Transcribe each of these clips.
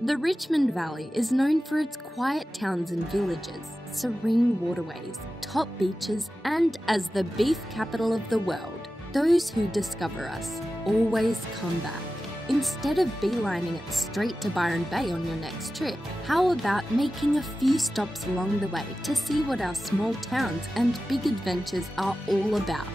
The Richmond Valley is known for its quiet towns and villages, serene waterways, top beaches, and as the beef capital of the world, those who discover us always come back. Instead of beelining it straight to Byron Bay on your next trip, how about making a few stops along the way to see what our small towns and big adventures are all about?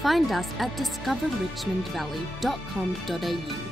Find us at discoverrichmondvalley.com.au